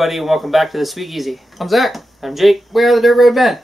everybody, and welcome back to the Speakeasy. I'm Zach. I'm Jake. We are the Dirt Road Men.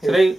Today,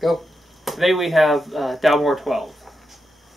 Go. today we have uh, Dalmore 12.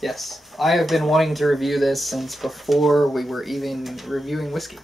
Yes, I have been wanting to review this since before we were even reviewing whiskey.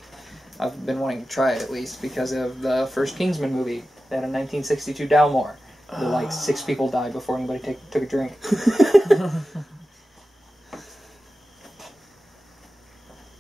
I've been wanting to try it at least because of the first Kingsman movie. They had a 1962 Dalmore. Where like six people died before anybody take, took a drink.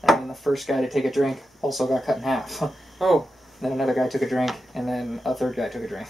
and then the first guy to take a drink also got cut in half. Oh, then another guy took a drink, and then a third guy took a drink.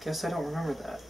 guess I don't remember that.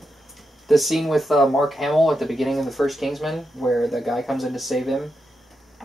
The scene with uh, Mark Hamill at the beginning of the first Kingsman, where the guy comes in to save him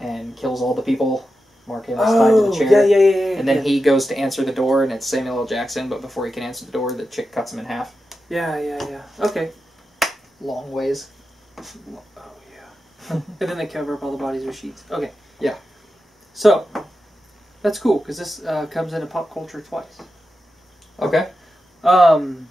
and kills all the people. Mark Hamill's tied to the chair. Oh, yeah, yeah, yeah. yeah And then yeah. he goes to answer the door, and it's Samuel L. Jackson. But before he can answer the door, the chick cuts him in half. Yeah, yeah, yeah. Okay. Long ways. Oh, yeah. and then they cover up all the bodies with sheets. Okay. Yeah. So, that's cool, because this uh, comes into pop culture twice. Okay. Um,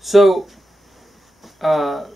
so, uh,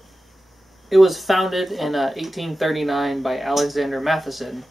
it was founded in uh, 1839 by Alexander Matheson,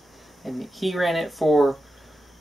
and he ran it for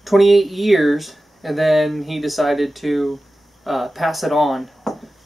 28 years, and then he decided to uh, pass it on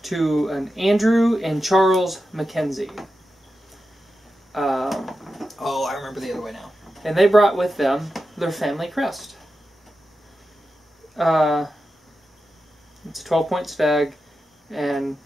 to an Andrew and Charles Mackenzie. Um, Oh, I remember the other way now. And they brought with them their family crest. Uh, it's a 12 point stag, and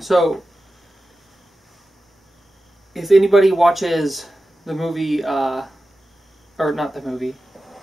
so if anybody watches the movie, uh, or not the movie,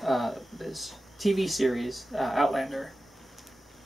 uh, this TV series, uh, Outlander,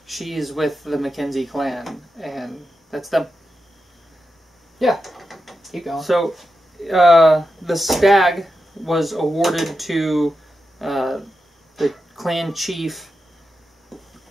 she's with the Mackenzie clan, and that's them. Yeah. Keep going. So, uh, the stag was awarded to uh, the clan chief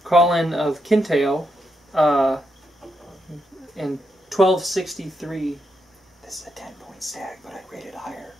Colin of Kintail uh, in 1263. This is a 10 point stag, but I rated higher.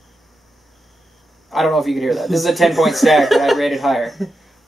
I don't know if you could hear that. This is a 10 point stag, but I rated higher.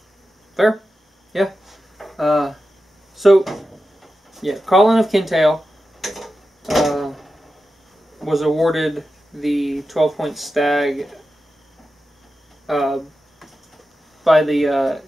Fair? Yeah. Uh, so, yeah, Colin of Kintail uh, was awarded the 12 point stag uh, by the uh,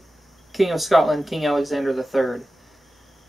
King of Scotland, King Alexander III,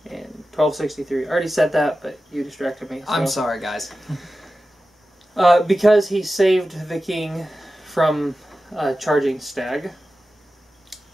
in 1263. I already said that, but you distracted me. I'm sorry, guys. Uh, because he saved the king from uh, charging stag.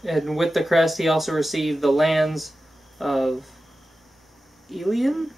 And with the crest, he also received the lands of Eilean?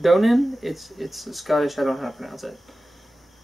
Donan? It's it's Scottish, I don't know how to pronounce it.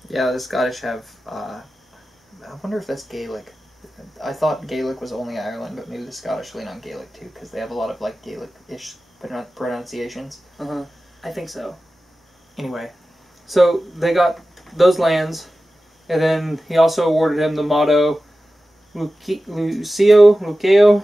Yeah, the Scottish have. I wonder if that's Gaelic. I thought Gaelic was only Ireland, but maybe the Scottish lean on Gaelic too, because they have a lot of like Gaelic-ish pronun- pronunciations. Uh-huh. I think so. Anyway, So they got those lands, and then he also awarded him the motto Luci- Lucio Luceo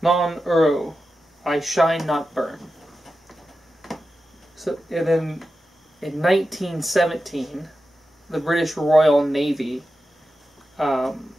non uro, I shine not burn. So and then in 1917, the British Royal Navy um,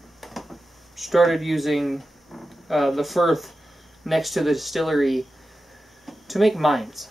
started using uh, the Firth next to the distillery to make mines.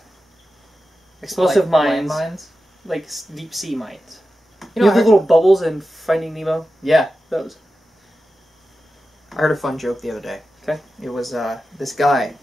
Explosive like mines landmines. like deep sea mines. You You know, know the little bubbles in Finding Nemo? yeah, Those. I heard a fun joke the other day. Okay. It was uh, this guy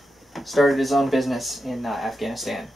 started his own business in uh, Afghanistan.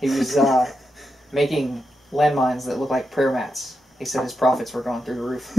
he was uh, making landmines that look like prayer mats. He said his profits were going through the roof.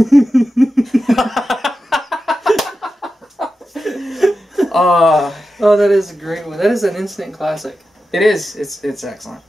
uh, Oh, that is a great one. That is an instant classic. it is. It's it's excellent.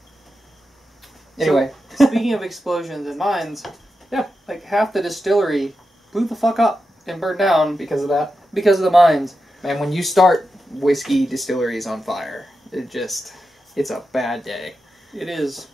Anyway, Speaking of explosions and mines, yeah, like half the distillery blew the fuck up and burned down because of that, because of the mines. man, when you start whiskey distilleries on fire, it just it's a bad day. It is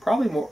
probably more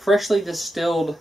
freshly distilled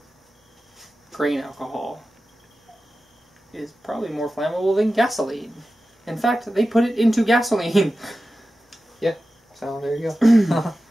grain alcohol is probably more flammable than gasoline. In fact, they put it into gasoline. Yeah. So there you go.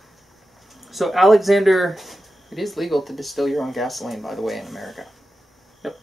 So Alexander It is legal to distill your own gasoline, by the way, in America. Yep.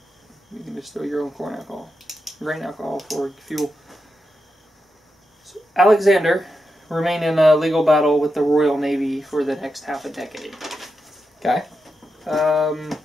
You can distill your own corn alcohol, grain alcohol for fuel. So Alexander remained in a legal battle with the Royal Navy for the next half a decade. Okay. Um,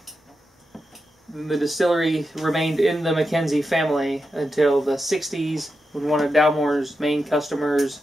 the distillery remained in the Mackenzie family until the 60s when one of Dalmore's main customers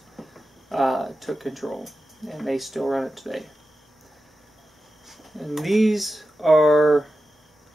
uh, took control, and they still run it today. And these are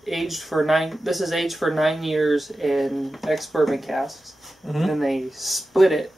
aged for nine. This is aged for nine years in ex bourbon casks. Mhm. Then they split it,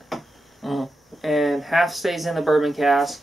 Mhm. and half stays in the bourbon cask,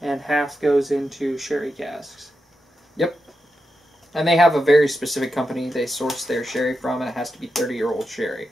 and half goes into sherry casks. And they have a very specific company they source their sherry from, and it has to be 30 year old sherry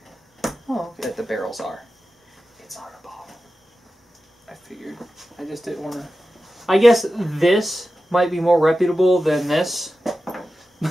Oh, okay. that the barrels are. It's on a bottle. I figured. I just didn't want to. I guess this might be more reputable than this.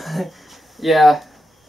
Yeah.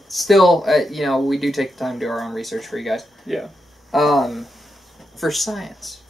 Still, uh, you know, we do take the time to do our own research for you guys. Yeah. Um, for science.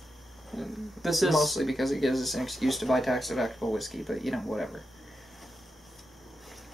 This is Mostly because it gives us an excuse to buy tax deductible whiskey, but you know, whatever.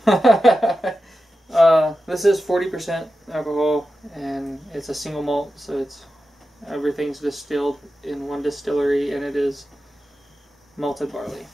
uh, this is forty percent alcohol, and it's a single malt, so it's everything's distilled in one distillery, and it is malted barley.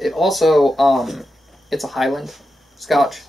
it also, um, it's a Highland Scotch.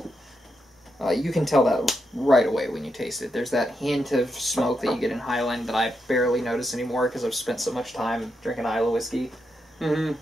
Uh, you can tell that right away when you taste it. There's that hint of smoke that you get in Highland that I barely notice anymore because I've spent so much time drinking Islay whiskey. Mm-hmm.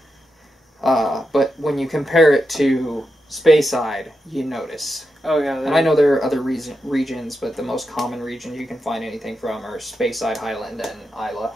Uh, but when you compare it to Speyside, you notice. Oh yeah, And I know there are other reason, regions, but the most common region you can find anything from are Speyside, Highland, and Islay.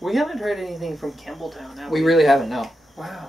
we haven't tried anything from Campbeltown. Have We we? really haven't, no. Wow.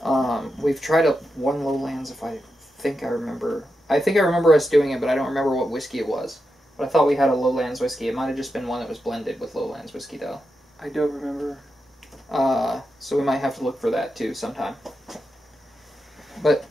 Um, we've tried up one Lowlands, if I think I remember. I think I remember us doing it, but I don't remember what whiskey it was. But I thought we had a Lowlands whiskey. It might have just been one that was blended with Lowlands whiskey, though. I don't remember. Uh, so we might have to look for that too sometime. But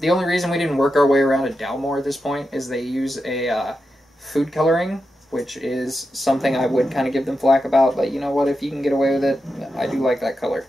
the only reason we didn't work our way around a Dalmore at this point is they use a uh, food coloring, which is something I would kind of give them flack about. But you know what? If you can get away with it, I do like that color.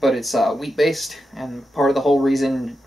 But it's uh, wheat based, and part of the whole reason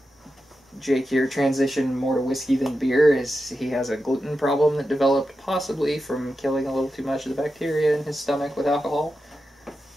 Jake here transitioned more to whiskey than beer is he has a gluten problem that developed possibly from killing a little too much of the bacteria in his stomach with alcohol.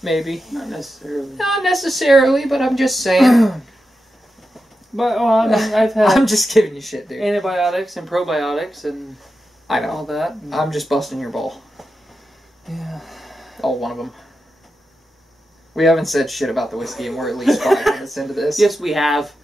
Maybe. Not necessarily. Not necessarily, but I'm just saying. But well, I mean, I've had I'm just giving you shit, dude. antibiotics and probiotics and I know. all that. I'm just busting your ball. yeah. All one of them. We haven't said shit about the whiskey, and we're at least five minutes into this. Yes, we have.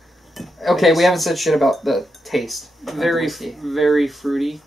Okay, we haven't said shit about the taste. of the Very, very fruity.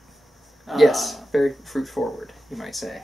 yes, Uh, very fruit forward, you might say.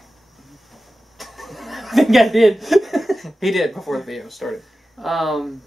I think I did. He did before the video started. um,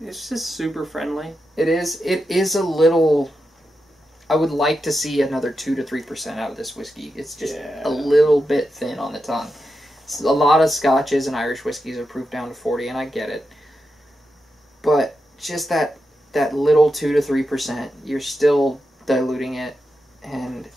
it's just super friendly. It is. It is a little. I would like to see another two to three percent out of this whiskey. It's just Yeah. a little bit thin on the tongue. A lot of Scotches and Irish whiskeys are proof down to forty, and I get it. But just that that little two to three percent, you're still diluting it, and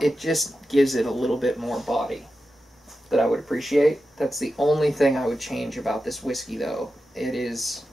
it just gives it a little bit more body that I would appreciate. That's the only thing I would change about this whiskey, though. It is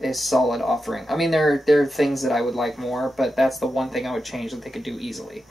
a solid offering. I mean, there are, there are things that I would like more, but that's the one thing I would change that they could do easily.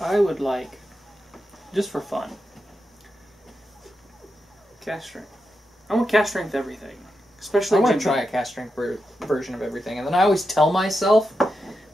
I would like, just for fun, cask strength. I want cask strength everything, especially I want to try a cask strength ver- version of everything, and then I always tell myself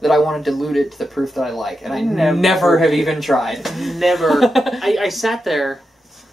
that I want to dilute it to the proof that I like, and I Never. never, have even tried. Never. I, I sat there.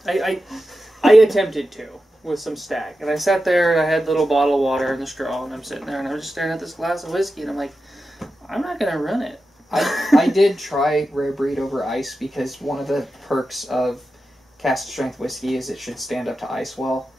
I, I I attempted to with some Stagg, and I sat there and I had little bottle of water and the straw, and I'm sitting there and I was just staring at this glass of whiskey, and I'm like, I'm not gonna run it. I, I did try rare breed over ice because one of the perks of cask strength whiskey is it should stand up to ice well.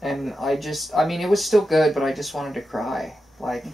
And I just, I mean, it was still good, but I just wanted to cry. Like,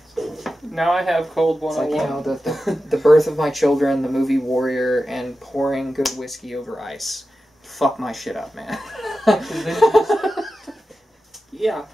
Now I have cold it's like, you know, 101. the, the, the birth of my children, the movie Warrior, and pouring good whiskey over ice. Fuck my shit up, man. yeah,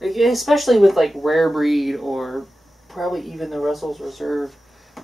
especially with like rare breed or probably even the Russell's Reserve.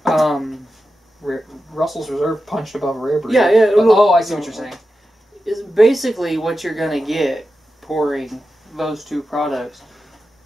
Um, Ra- Russell's Reserve punched above rare breed. Yeah, yeah, But- oh, I see what you're saying. is basically what you're gonna get pouring those two products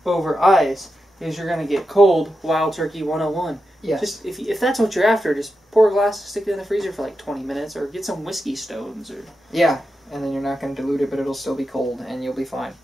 over ice is you're gonna get cold Wild Turkey 101. Yes. Just if if that's what you're after, just pour a glass, stick it in the freezer for like 20 minutes, or get some whiskey stones. Or yeah, and then you're not going to dilute it, but it'll still be cold, and you'll be fine.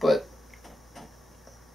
But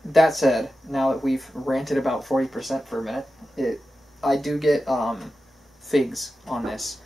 that said, now that we've ranted about forty percent for a minute, it I do get um, figs on this,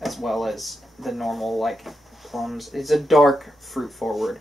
as well as the normal like plums. It's a dark fruit forward.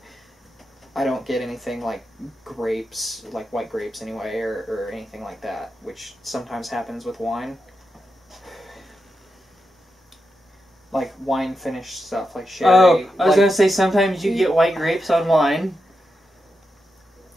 I don't get anything like grapes, like white grapes anyway, or, or anything like that, which sometimes happens with wine. Like wine finished stuff, like sherry. Oh, I was like- gonna say sometimes you get white grapes on wine.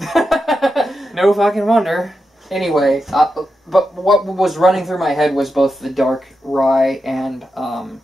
No fucking wonder. Anyway, uh, but what was running through my head was both the dark rye and um,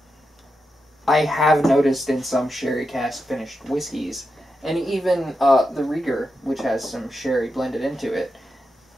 I have noticed in some sherry cask finished whiskeys, and even uh, the Rieger, which has some sherry blended into it,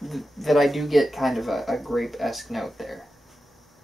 th- that I do get kind of a, a grape esque note there.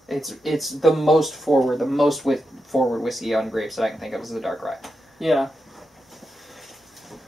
It's it's the most forward, the most with forward whiskey on grapes that I can think of is the dark rye. Yeah.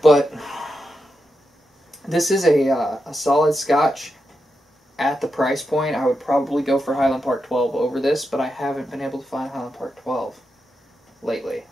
But this is a uh, a solid Scotch. At the price point, I would probably go for Highland Park 12 over this, but I haven't been able to find Highland Park 12 lately.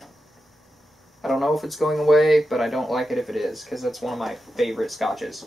I don't know if it's going away, but I don't like it if it is, because that's one of my favorite scotches,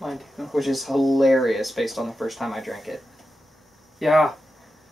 Mine too. which is hilarious based on the first time I drank it. Yeah.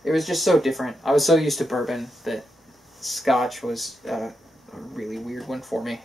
It was just so different. I was so used to bourbon that scotch was uh, a really weird one for me.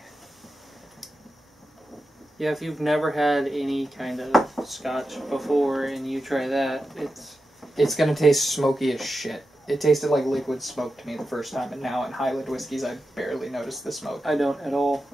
Yeah, if you've never had any kind of scotch before and you try that, it's It's gonna taste smoky as shit. It tasted like liquid smoke to me the first time, and now in Highland whiskeys, I barely notice the smoke. I don't at all.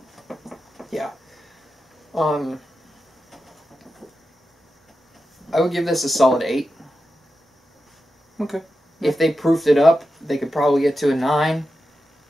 Yeah. Um, I would give this a solid eight. Okay. If they proofed it up, they could probably get to a nine.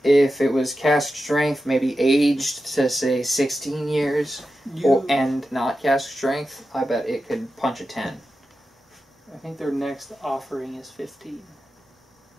If it was cask strength, maybe aged to say sixteen years, or and not cask strength, I bet it could punch a ten. I think their next offering is 15.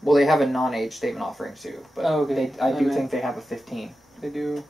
Well, they have a non-age statement offering too, but Oh, okay. they, I do Okay. think they have a fifteen. They do.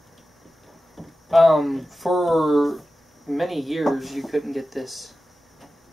Um, for many years, you couldn't get this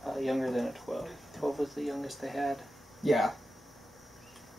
uh, younger than a 12. 12 was the youngest they had. Yeah.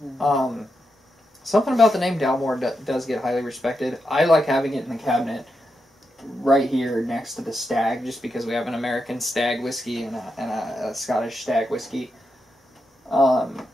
Mm. Um, something about the name Dalmore do- does get highly respected. I like having it in the cabinet right here next to the Stagg, just because we have an American Stagg whiskey and a, and a, a Scottish Stag whiskey. Um,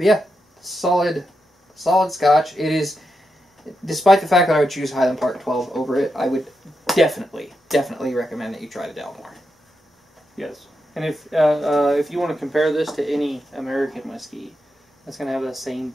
but yeah, solid, solid Scotch. It is, despite the fact that I would choose Highland Park 12 over it, I would definitely, definitely recommend that you try the Dalmore. Yes. And if uh, uh, if you want to compare this to any American whiskey, that's going to have the same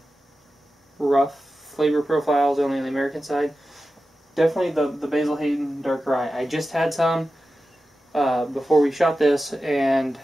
rough flavor profiles only on the American side. Definitely the the Basil Hayden Dark Rye. I just had some uh, before we shot this, and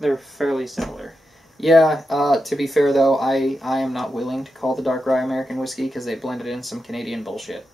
they're fairly similar. Yeah, uh, to be fair though, I, I am not willing to call the dark rye American whiskey because they blended in some Canadian bullshit.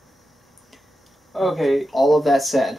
Okay, All of that said,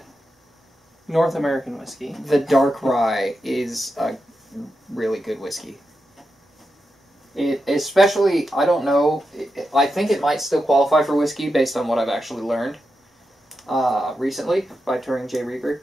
North American whiskey. the dark rye is a really good whiskey. It especially, I don't know, it, I think it might still qualify for whiskey based on what I've actually learned uh, recently by touring J. Rieger.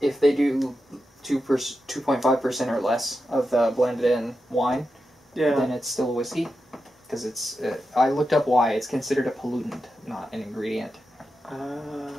If they do 2 2.5% or less of the blended in wine, then it's still whiskey because it's. Uh, I looked up why it's considered a pollutant, not an ingredient. Uh,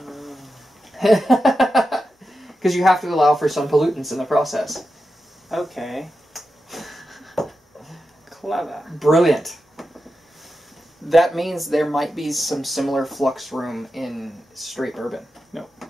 Because you have to allow for some pollutants in the process. okay. Clever. Brilliant. That means there might be some similar flux room in straight bourbon. No. Mm,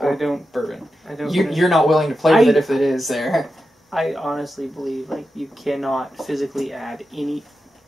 I don't. bourbon. I don't. You, you're not willing to play with I- it if it is there. I honestly believe like you cannot physically add any.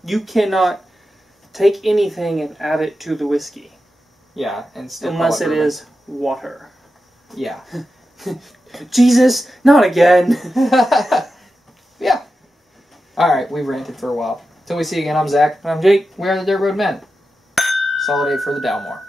You cannot take anything and add it to the whiskey Yeah, and still unless it bourbon. is water. Yeah. Jesus, not again. yeah. All right, we've ranted for a while. Till we see you again, I'm Zach. I'm Jake. We are the Dirt Road Men. Solid eight for the Dalmore.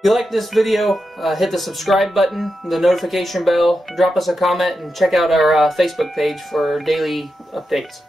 If you like this video, uh, hit the subscribe button, the notification bell, drop us a comment, and check out our uh, Facebook page for daily updates.